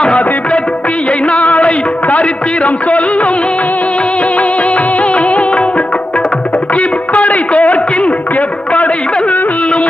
நமது வெற்றியை நாளை சரித்திரம் சொல்லும். இப்படை தோற்கின் எப்படை வெல்லும்.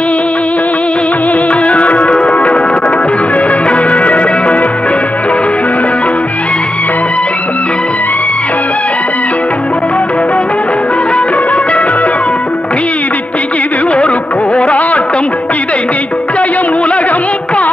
நீதிக்கு இது ஒரு போராட்டம் இதை நிச்சயம் உலகம் பா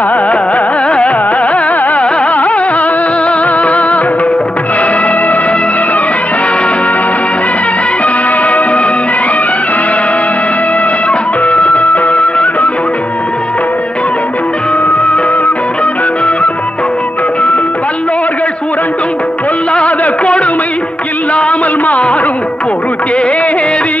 புரண்டும் சுரண்டும் பொல்லாத கொடுமை இல்லாமல் மாறும் ஒரு தேதி.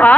ஆ,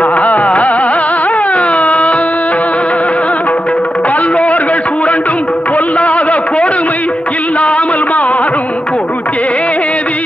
ஆ, சுரண்டும் பொல்லாத கொடுமை இல்லாமல் மாறும் ஒரு தேதி.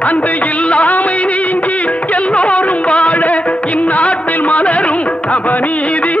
அந்த இல்லாமை நீங்கி எல்லோரும் வாழ இந்நாட்டில் மலரும் அவநீதி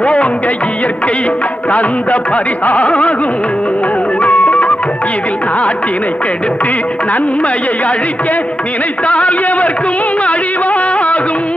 ஓங்க இயற்கை தந்த பரிசாகும் இதில் நாட்டினை கெடுத்து நன்மையை அழிக்க நினைத்தால் எவர்க்கும் அழிவாகும்.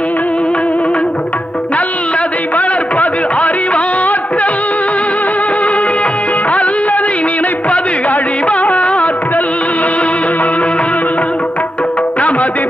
நல்லதை வளர்ப்பது அறிவாற்றல். அல்லதை நினைப்பது அழிவாற்றல். நமது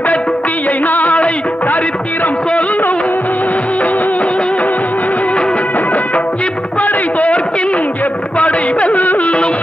எப்படை வெல்லும்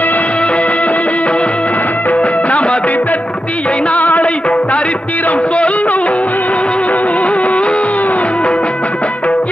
நமது தத்தியை நாளை சரித்திரம் சொல்லும்.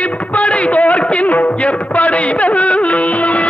இப்படை தோற்கின் எப்படை வெல்லும்?